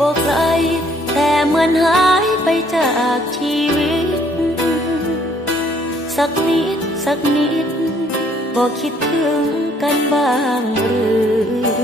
บอกใครแต่เหมือนหายไปจากชีวิต สักนิดสักนิดบอกคิดถึงกันบ้างหรือ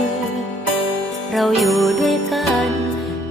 เราอยู่ด้วยกัน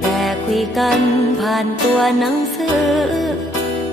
แต่คุยกันผ่านตัวหนังสือ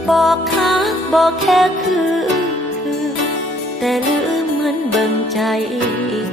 บอกคากบอกแค่คือแต่ลืมมันเบิ่งใจ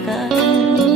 กัน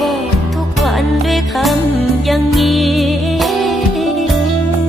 บอกทุกวันด้วยคำอย่างนี้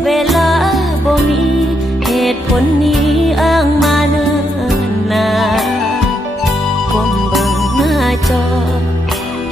เวลาบ่มีเหตุผลนี้อ้างมาเนิ่นนานก้มเบิ่งหน้าจอ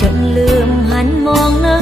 จนลืมหันมองหน้า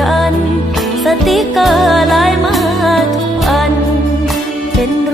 กัน สติกเกอร์ลน์มาทุกวันเป็นร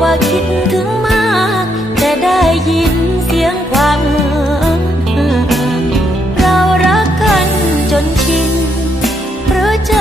ว่าคิดถึงมาก แต่ได้ยินเสียงความเหงเรารักกันจนชินหรือใจ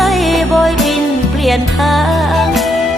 บอยบินเปลี่ยนทาง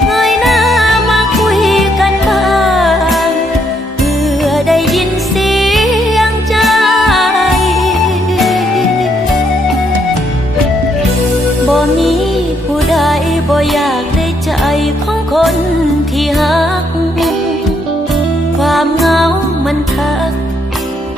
เงยหน้ามาคุยกันบ้างเพื่อได้ยินเสียงใจ บ่มีผู้ใดบ่อยากได้ใจของคน ที่หัก ความเหงามันทัก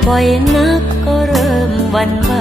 บ่อยนักก็เริ่มวันไหว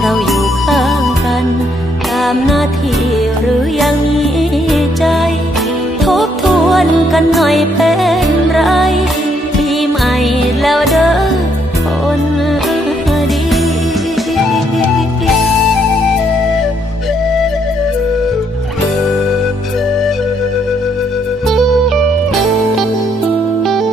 เราอยู่ข้างกัน ตามหน้าที่หรือยังมีใจ ทบทวนกันหน่อยเป็นไร ปีใหม่แล้วเด้อ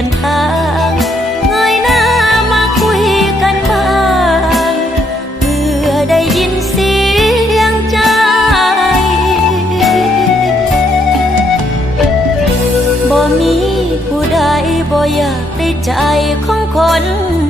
ยนทางเงยหน้ามาคุยกันบ้าง เพื่อได้ยินเสียงใจ บ่มีผู้ใดบ่อยากได้ใจของคน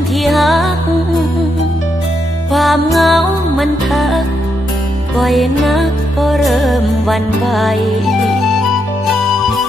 ที่หัก ความเหงามันทักบ่อยนักก็เริ่มวันไหว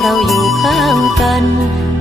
เราอยู่ข้างกัน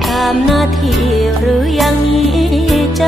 ตามหน้าที่หรือยังมีใจ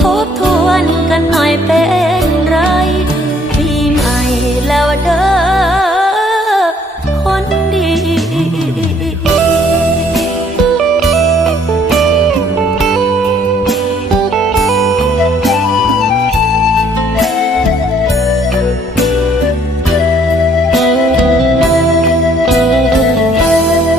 ทบทวนกันหน่อยเป็น